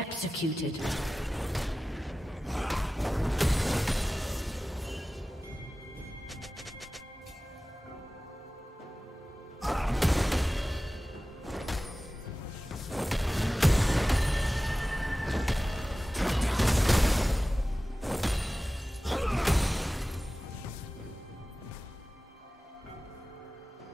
Executed.